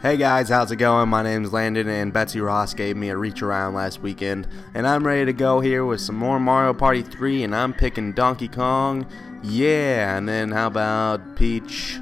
Hey guys, how's it going? My name's Landan, and Betsy Ross gave me a reach around last weekend, and I'm ready to go here with some more Mario Party 3, and I'm picking Donkey Kong. Yeah, and then how about Peach,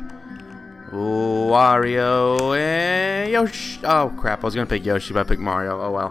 Wario, and Yoshi? Oh crap, I was gonna pick Yoshi, but I picked Mario. Oh well.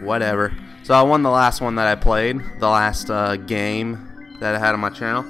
Whatever. So I won the last one that I played, the last uh, game that I had on my channel.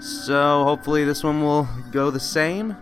So hopefully this one will go the same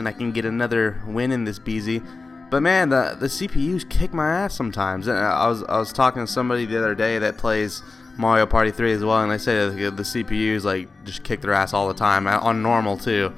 and I can get another win in this BZ. But man, the the CPUs kick my ass sometimes. And I was I was talking to somebody the other day that plays Mario Party 3 as well, and they say that the CPUs like just kick their ass all the time on normal too.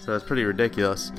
So it's pretty ridiculous.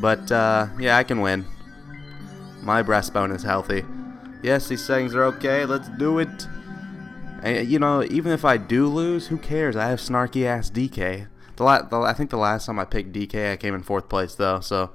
But uh, yeah, I can win. My breastbone is healthy. Yes, these settings are okay. Let's do it. And you know, even if I do lose, who cares? I have snarky ass DK. The, la- the I think the last time I picked DK, I came in fourth place though, so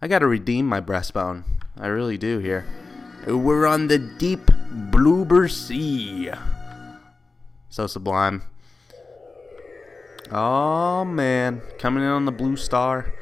I got to redeem my breastbone. I really do here. We're on the deep Bloober Sea. So sublime. Oh man, coming in on the blue star.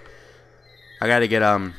I gotta get um.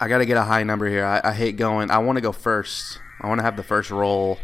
I gotta get a high number here. I, I hate going. I want to go first. I want to have the first roll.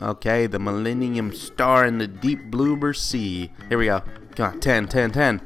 Okay, the Millennium Star in the deep Bloober Sea. Here we go. Come on, 10, 10, 10.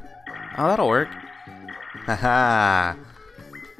Oh, that'll work. Haha.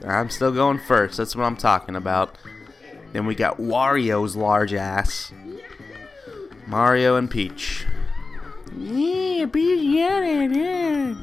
I'm still going first. That's what I'm talking about. Then we got Wario's large ass. Mario and Peach. Yeah, Peach, yeah, yeah.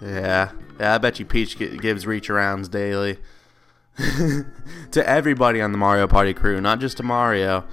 Yeah, yeah. I bet you Peach gives reach arounds daily to everybody on the Mario Party crew, not just to Mario.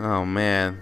Oh man,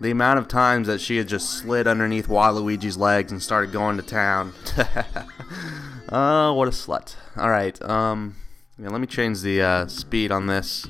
the amount of times that she had just slid underneath Waluigi's legs and started going to town. oh, what a slut! All right, um, yeah, let me change the uh, speed on this.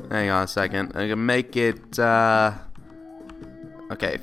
Hang on a second. I can make it. Uh, okay,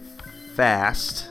fast,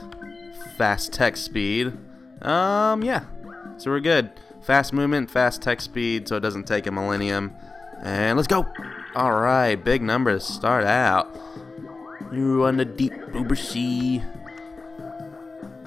fast text speed. Um, yeah. So we're good. Fast movement, fast text speed, so it doesn't take a millennium. And let's go. Alright, big number to start out. You on the deep Bloober Sea.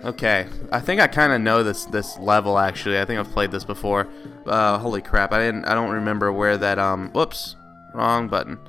Okay, I think I kind of know this this level actually. I think I've played this before. Uh, holy crap! I didn't. I don't remember where that um. Whoops, wrong button.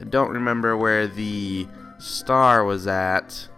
I don't remember where the star was at.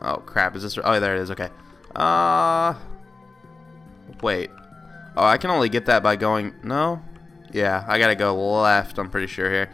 Oh crap! Is this? Oh, there it is. Okay. Uh. Wait. Oh, I can only get that by going. No. Yeah, I gotta go left, I'm pretty sure here.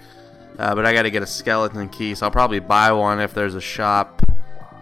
Uh, but I gotta get a skeleton key, so I'll probably buy one if there's a shop,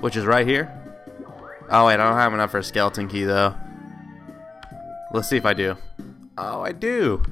which is right here. Oh, wait, I don't have enough for a skeleton key, though. Let's see if I do. Oh, I do.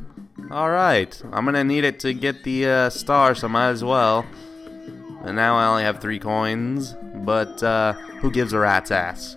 Alright, I'm gonna need it to get the uh, star, so might as well. And now I only have three coins, but uh, who gives a rat's ass?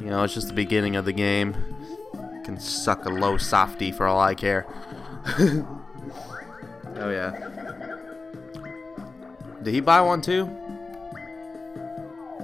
You know, it's just the beginning of the game. can suck a low softy for all I care. oh yeah. Did he buy one too?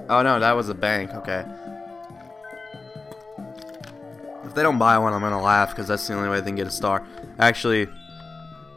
Oh no, that was a bank. Okay. If they don't buy one, I'm gonna laugh because that's the only way they can get a star. Actually,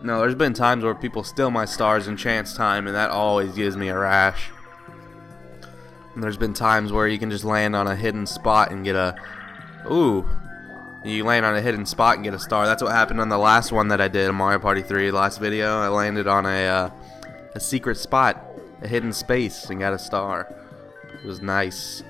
no, there's been times where people steal my stars in chance time, and that always gives me a rash. And there's been times where you can just land on a hidden spot and get a. Ooh, you land on a hidden spot and get a star. That's what happened on the last one that I did, in Mario Party 3, last video. I landed on a, uh, a secret spot, a hidden space, and got a star. It was nice.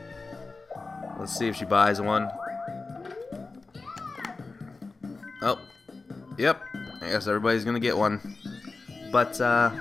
Let's see if she buys one. Oh, yep. I guess everybody's gonna get one. But, uh,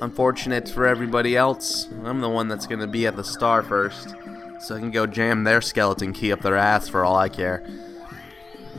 unfortunate for everybody else, I'm the one that's gonna be at the star first. So I can go jam their skeleton key up their ass for all I care.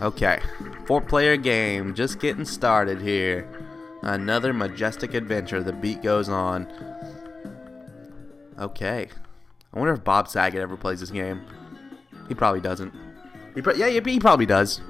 Okay, four player game, just getting started here. Another majestic adventure, the beat goes on. Okay. I wonder if Bob Saget ever plays this game. He probably doesn't. He pro yeah, he probably does.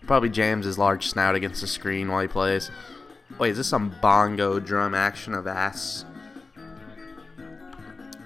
He probably jams his large snout against the screen while he plays. Wait, is this some bongo drum action of ass?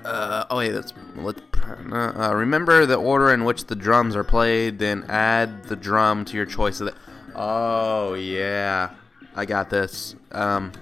Uh, oh wait, that's let uh, uh, remember the order in which the drums are played, then add the drum to your choice of the. Oh yeah, I got this. Um,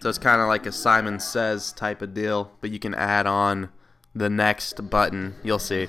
so it's kind of like a Simon Says type of deal, but you can add on the next button. You'll see.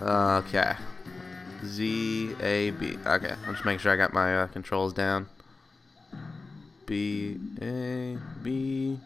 Okay. Z A B. Okay, I'm just making sure I got my uh, controls down. B A B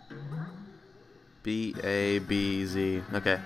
B A B Z. Okay.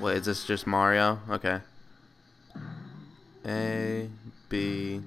Wait, is this just Mario? Okay. A B.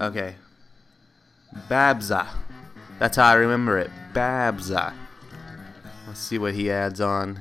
Okay. Babza. That's how I remember it. Babza. Let's see what he adds on.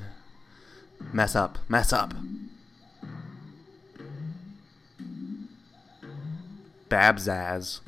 Mess up. Mess up. Babzaz.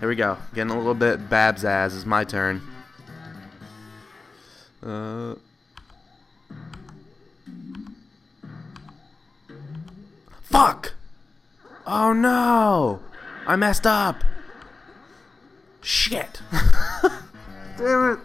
Here we go. Getting a little bit Babzaz. It's my turn. Uh. Fuck! Oh no! I messed up! Shit! Damn it!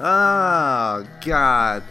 Oh, God.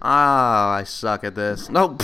Oh, I suck at this. No!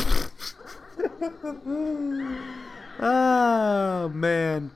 oh, man.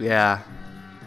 Yeah.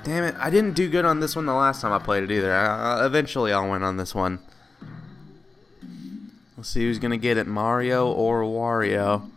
Damn it. I didn't do good on this one the last time I played it either. Uh, eventually, I'll win on this one. Let's see who's going to get it Mario or Wario.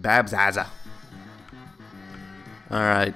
Babzaza. Alright.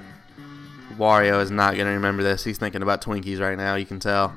Wario is not going to remember this. He's thinking about Twinkies right now, you can tell.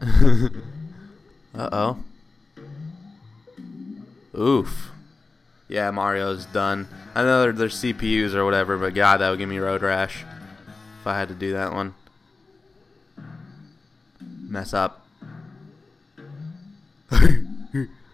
Uh-oh. Oof. Yeah, Mario's done. I know they're, they're CPUs or whatever, but God, that would give me road rash if I had to do that one. Mess up.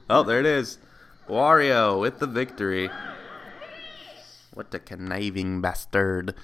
oh, there it is. Wario with the victory. What a conniving bastard.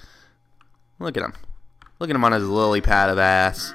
Look at him. Look at him on his lily pad of ass.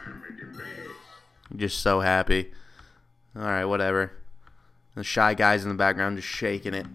Just so happy. Alright, whatever. The shy guys in the background just shaking it.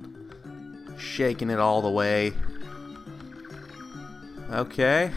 Shaking it all the way. Okay.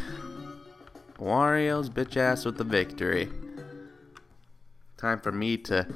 Wario's bitch ass with the victory. Time for me to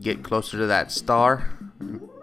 get closer to that star.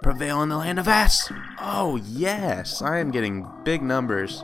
Prevail in the land of S. Oh, yes. I am getting big numbers.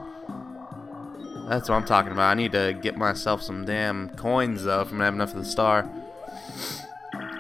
That's what I'm talking about. I need to get myself some damn coins, though, from having enough of the star.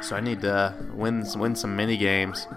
So I need to win, win some mini games.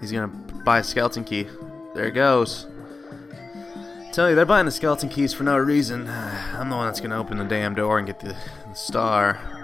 He's going to buy a skeleton key. There it goes. Tell you, they're buying the skeleton keys for no reason. I'm the one that's going to open the damn door and get the, the star.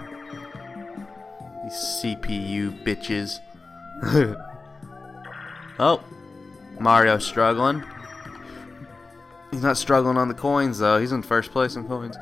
These CPU bitches. oh, Mario struggling. He's not struggling on the coins though. He's in first place in coins.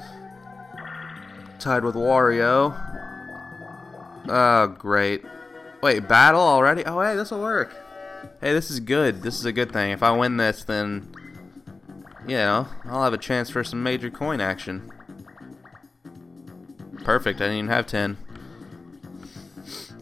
Tied with Wario. Oh, great. Wait, battle already? Oh, hey, this will work. Hey, this is good. This is a good thing. If I win this, then, you know, I'll have a chance for some major coin action. Perfect. I didn't even have 10.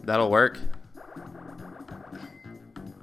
That'll work.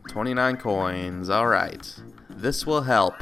29 coins. Alright. This will help.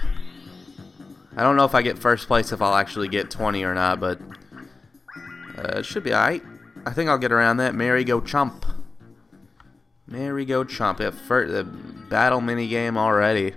I don't know if I get first place if I'll actually get 20 or not, but uh, it should be alright. I think I'll get around that. Merry Go Chomp. Merry Go Chomp. Yeah, the battle mini game already.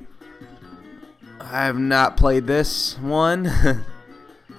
I have not played this one.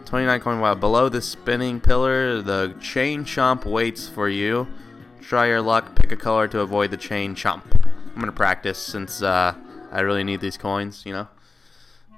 29 coin while below the spinning pillar, the chain chomp waits for you. Try your luck, pick a color to avoid the chain chomp. I'm gonna practice since uh, I really need these coins, you know.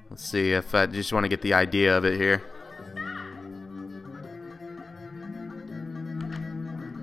Let's see if I just want to get the idea of it here.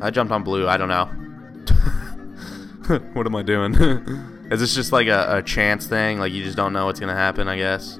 I jumped on blue. I don't know. what am I doing? Is this just like a, a chance thing? Like you just don't know what's gonna happen? I guess.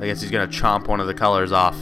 I guess he's gonna chomp one of the colors off.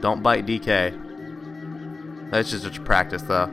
Don't bite DK. That's just a practice, though.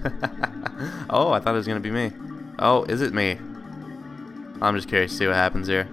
oh, I thought it was gonna be me. Oh, is it me? I'm just curious to see what happens here.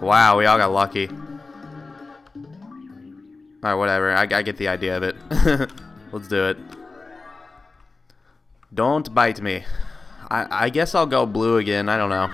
Wow, we all got lucky. Alright, whatever. I, I get the idea of it. Let's do it. Don't bite me. I, I guess I'll go blue again. I don't know.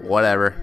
Whatever.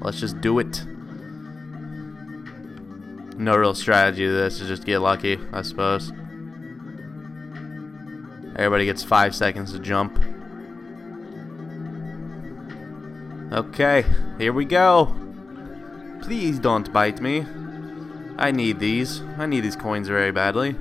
Let's just do it. No real strategy to this. Is just get lucky, I suppose. Everybody gets five seconds to jump. Okay, here we go. Please don't bite me. I need these. I need these coins very badly.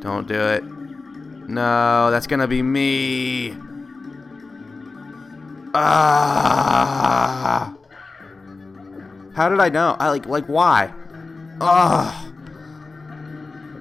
Don't do it. No, that's gonna be me. Ah! How did I know? I like like why? Ugh.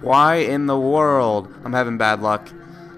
Why in the world? I'm having bad luck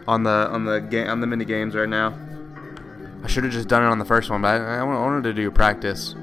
on the on the game on the mini games right now. I should have just done it on the first one, but I, I wanted to do practice.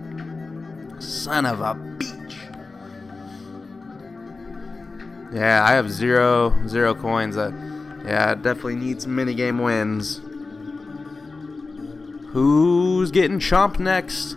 Son of a beach. Yeah, I have zero zero coins. That yeah, definitely need some mini game wins. Who's getting chomped next?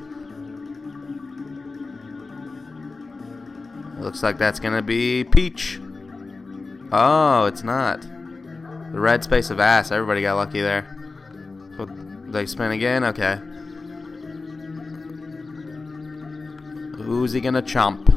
Looks like that's gonna be Peach. Oh, it's not. The red space of ass. Everybody got lucky there. So they spin again? Okay. Who's he gonna chomp?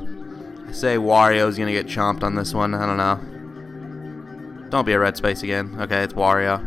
I say Wario's gonna get chomped on this one. I don't know. Don't be a red space again. Okay, it's Wario.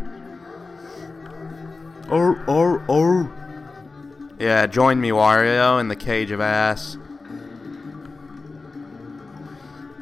Oh, oh, oh. Yeah, join me, Wario, in the cage of ass.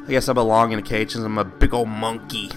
I guess I belong in a cage since I'm a big old monkey.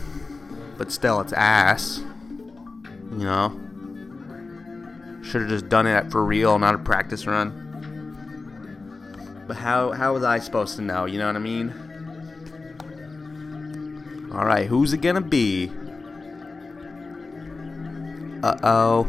But still, it's ass. You know? Should have just done it for real, not a practice run. But how, how was I supposed to know? You know what I mean? Alright, who's it gonna be? Uh-oh.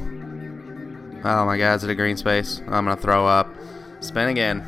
Oh my god, is it a green space? I'm gonna throw up. Spin again.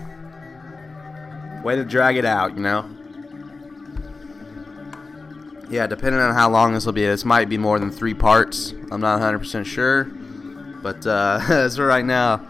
Way to drag it out, you know? Yeah, depending on how long this will be, this might be more than three parts. I'm not 100% sure. But uh, as for right now,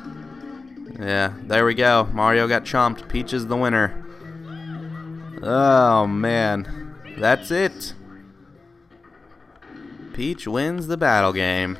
yeah, there we go. Mario got chomped. Peach is the winner. Oh, man. That's it. Peach wins the battle game.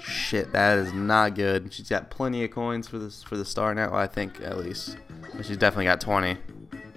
Shit, that is not good. She's got plenty of coins for this for the star now. I think at least, but she's definitely got 20.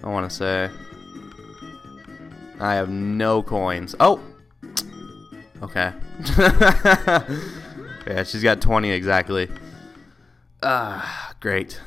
I want to say. I have no coins. Oh! Okay. yeah, she's got 20 exactly. Ah, great.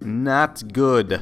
Not good.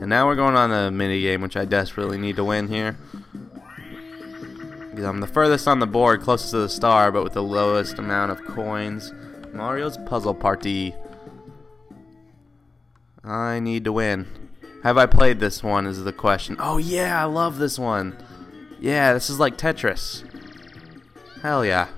And now we're going on a mini game, which I desperately need to win here. Because I'm the furthest on the board, closest to the star, but with the lowest amount of coins. Mario's Puzzle Party. I need to win. Have I played this one is the question. Oh yeah, I love this one. Yeah, this is like Tetris. Hell yeah.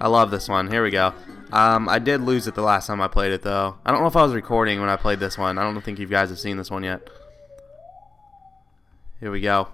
I love this one. Here we go. Um, I did lose it the last time I played it though. I don't know if I was recording when I played this one. I don't think you guys have seen this one yet. Here we go.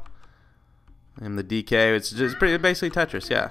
And the DK, it's just pretty basically Tetris, yeah.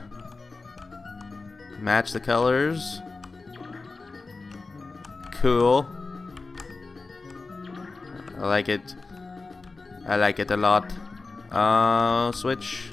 Match the colors. Cool. I like it. I like it a lot. Uh, switch.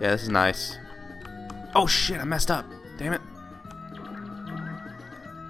Yeah, this is nice. Oh shit, I messed up. Damn it.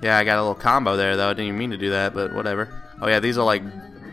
Yeah, I got a little combo there though. I didn't even mean to do that, but whatever. Oh yeah, these will like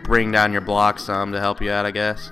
bring down your blocks some to help you out, I guess.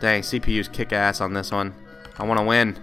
Dang, CPUs kick ass on this one. I want to win.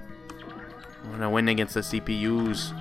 I want to win against the CPUs.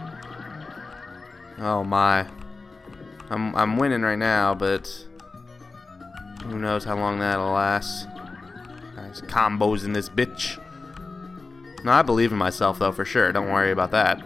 Oh my. I'm I'm winning right now, but who knows how long that'll last. Nice combos in this bitch. No, I believe in myself though for sure. Don't worry about that.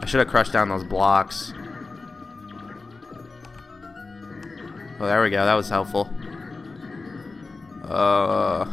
I should have crushed down those blocks. Oh, there we go. That was helpful. Uh.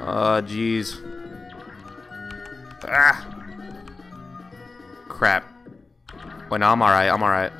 Oh, jeez. Ah. Crap. Wait, no, I'm alright. I'm alright.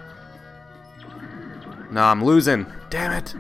No, I'm losing. Damn it.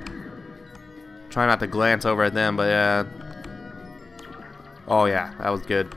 Try not to glance over at them, but yeah. Oh yeah, that was good.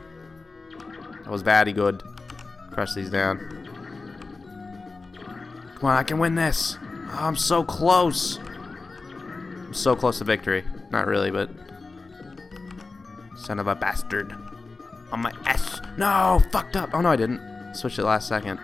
That was very good. Crush these down. Come on, I can win this. Oh, I'm so close. I'm so close to victory. Not really, but... Son of a bastard. On my S. No, fucked up. Oh no, I didn't. Switched it last second.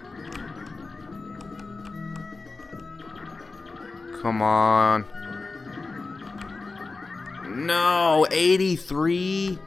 Come on. No, 83?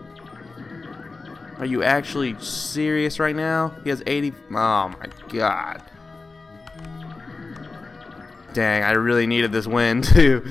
Are you actually serious right now? He has 80. Oh my god. Dang, I really needed this win too.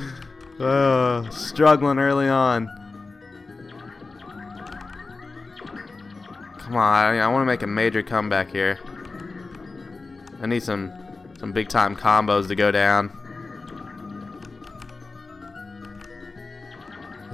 Uh, struggling early on. Come on, I, I want to make a major comeback here. I need some some big time combos to go down.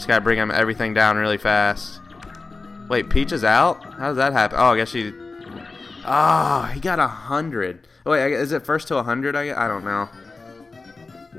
Just gotta bring him everything down really fast. Wait, Peach is out? How does that happen? Oh, I guess she. Oh, he got a hundred. Wait, is it first to a hundred? I I don't know.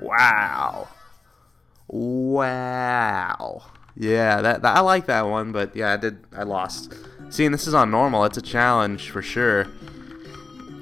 Wow. Wow. Yeah, that, that I like that one, but yeah, I did. I lost. Seeing this is on normal, it's a challenge for sure.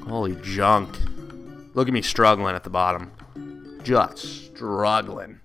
Holy junk. Look at me struggling at the bottom. Just struggling.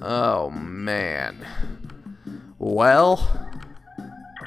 Oh, man. Well,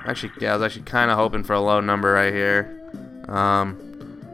actually, yeah, I was actually kind of hoping for a low number right here. Um,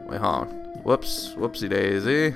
wait, hold on. Whoops, whoopsie daisy.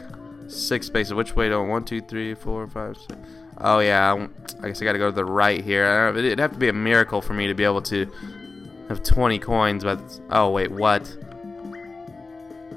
Six spaces. Which way do I? One, two, three, four, five, six. Oh yeah, I guess I got to go to the right here. It'd have to be a miracle for me to be able to have 20 coins, but oh wait, what?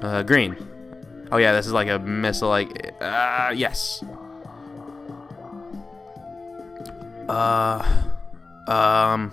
Uh, green. Oh yeah, this is like a missile. Like, uh, yes. Uh, um,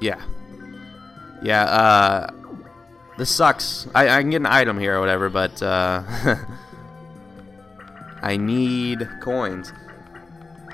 yeah, yeah. Uh, this sucks. I I can get an item here or whatever, but uh, I need coins.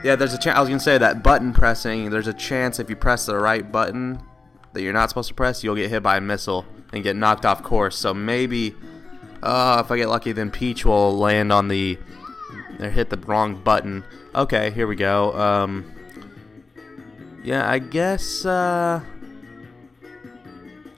Yeah, there's a chance. I was gonna say that button pressing. There's a chance if you press the right button that you're not supposed to press, you'll get hit by a missile and get knocked off course. So maybe, uh, if I get lucky, then Peach will land on the or hit the wrong button. Okay, here we go. Um, yeah, I guess. Uh,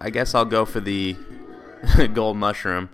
I guess I'll go for the gold mushroom.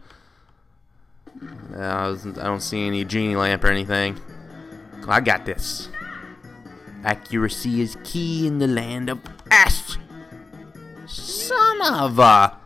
I, was, I don't see any genie lamp or anything. I got this. Accuracy is key in the land of S. Son of a.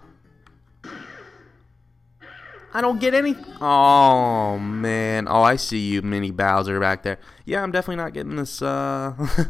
I don't get any. Oh man. Oh, I see you, Mini Bowser back there. Yeah, I'm definitely not getting this. Uh,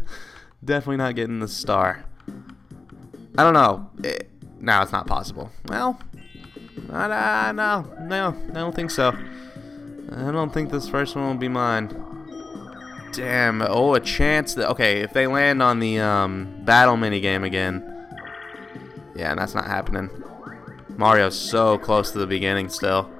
definitely not getting the star. I don't know. It, now it's not possible. Well, not, uh, no, no, I don't think so. I don't think this first one will be mine. Damn. Oh, a chance that. Okay, if they land on the um, battle minigame again. Yeah, and that's not happening. Mario's so close to the beginning still.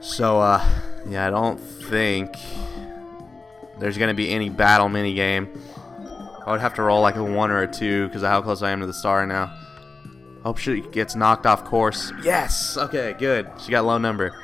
So, uh, yeah, I don't think there's going to be any battle minigame. I would have to roll like a 1 or a 2 because of how close I am to the star now. Hope she gets knocked off course. Yes! Okay, good. She got low number.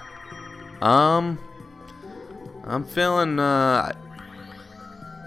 Um, I'm feeling, uh,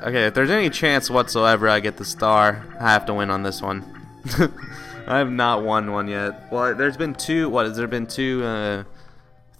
okay, if there's any chance whatsoever I get the star, I have to win on this one. I have not won one yet. Well, there's been two, what, has there been two, uh,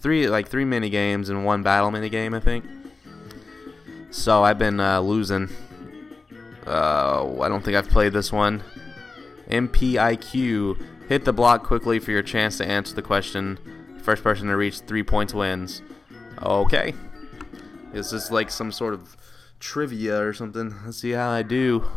three, like three mini games and one battle mini game, I think. So I've been, uh, losing. Uh, I don't think I've played this one. MPIQ. Hit the block quickly for your chance to answer the question. First person to reach three points wins. Okay. This Is this like some sort of trivia or something? Let's see how I do.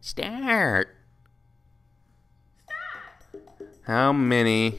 Start. Stop. How many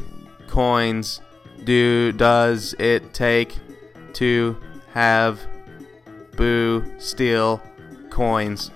coins do does it take to have Boo steal coins?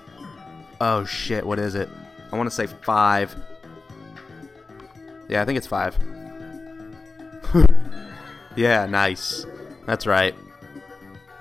Oh shit, what is it? I want to say five. Yeah, I think it's five. yeah, nice. That's right.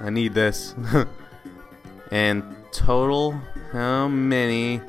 I need this. and total, how many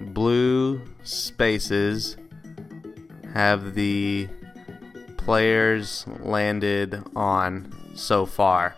blue spaces have the players landed on so far?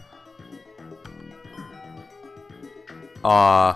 Uh,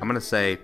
I'm gonna say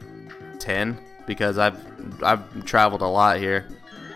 10 because I've I've traveled a lot here.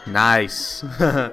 Nice. yeah,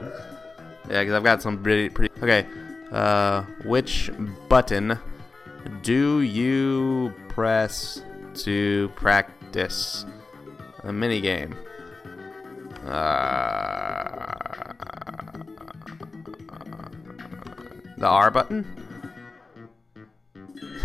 because I've got some pretty pretty. Okay, uh, which button do you press to practice a mini game? Uh, the R button?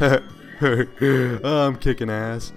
oh, I'm kicking ass.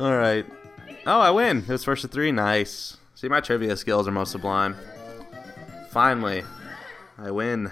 Alright. Oh, I win. It was first to three. Nice. See, my trivia skills are most sublime. Finally. I win.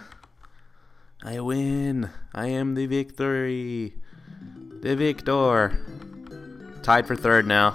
I win. I am the victory. The victor. Tied for third now.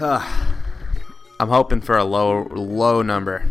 I'm hoping for a low low number.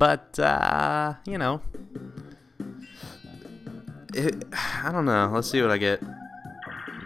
But uh, you know. It, I don't know. Let's see what I get.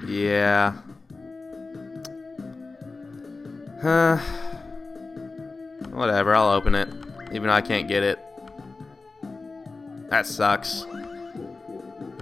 Yeah. Huh. Whatever, I'll open it. Even though I can't get it. That sucks.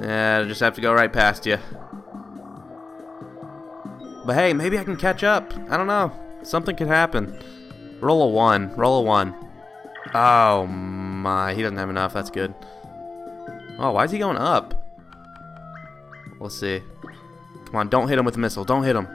Yeah, I just have to go right past you. But hey, maybe I can catch up. I don't know. Something could happen. Roll a one. Roll a one. Oh my, he doesn't have enough. That's good. Oh, why is he going up? Let's see. Come on, don't hit him with the missile. Don't hit him.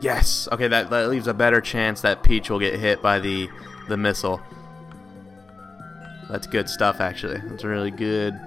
Yes. Okay, that, that leaves a better chance that Peach will get hit by the the missile. That's good stuff, actually. That's really good.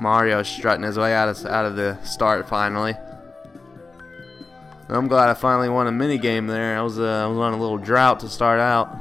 Mario strutting his way out of out of the start finally. I'm glad I finally won a mini game there. I was uh, I was on a little drought to start out.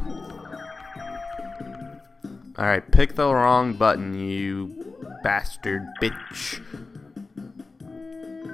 All right, pick the wrong button, you bastard bitch.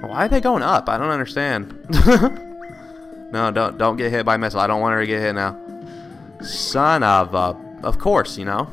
Why are they going up? I don't understand. no, don't don't get hit by missile. I don't want her to get hit now. Son of a... Of course, you know.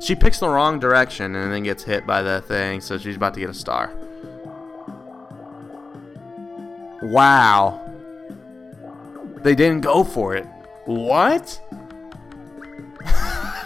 She picks the wrong direction and then gets hit by the thing, so she's about to get a star. Wow. They didn't go for it. What?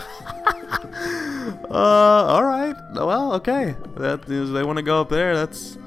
uh, all right. Well, okay. That is, they want to go up there. That's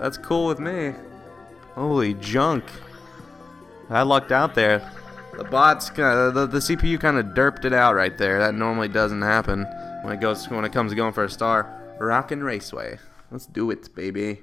that's cool with me. Holy junk. I lucked out there. The bots kind of the, the CPU kind of derped it out right there. That normally doesn't happen when it goes when it comes to going for a star. Rockin' Raceway. Let's do it, baby.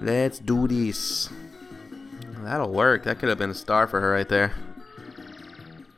Let's do this. That'll work. That could have been a star for her right there.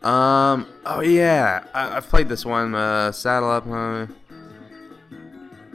Um. Oh yeah, I, have played this one. Uh, saddle up. Uh,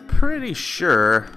pretty sure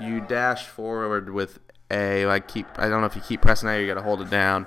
you dash forward with A. I keep. I don't know if you keep pressing A. You gotta hold it down.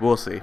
We'll see.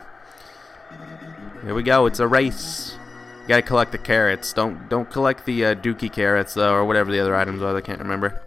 Here we go. It's a race. You gotta collect the carrots. Don't don't collect the uh, Dookie carrots though, or whatever the other items are. I can't remember.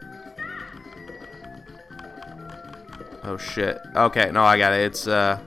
Oh shit. Okay, no, I got it. It's uh.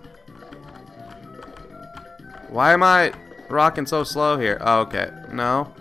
Why am I rocking so slow here? Oh, okay. No.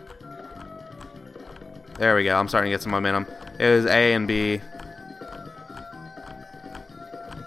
There we go. I'm starting to get some momentum. It was A and B.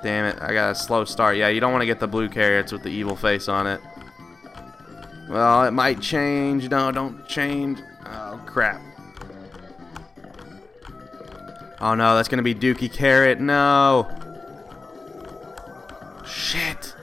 Damn it, I got a slow start. Yeah, you don't want to get the blue carrots with the evil face on it. Well, it might change. No, don't change. Oh, crap. Oh, no, that's going to be Dookie Carrot. No. Shit.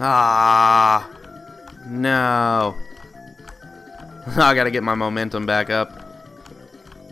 Ah. No. I got to get my momentum back up.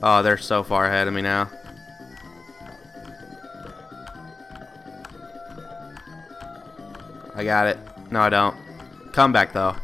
Oh, they're so far ahead of me now. I got it. No, I don't. Come back, though.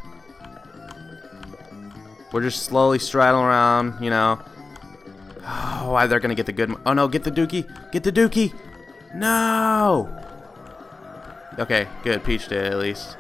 We're just slowly straddling around, you know. Oh, why they're to get the good... Oh, no, get the dookie. Get the dookie. No! Okay, good. Peach did, at least.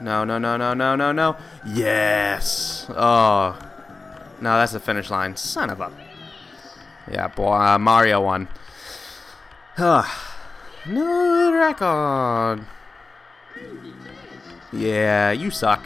No, no, no, no, no, no, no. Yes! Oh. No, that's the finish line. Son of a... Yeah, boy, uh, Mario won. Ugh. New record. Yeah, you suck.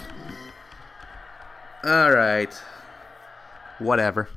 Alright. Whatever.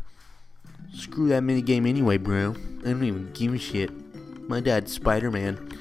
Screw that minigame anyway, bro. I don't even give a shit. My dad's Spider-Man.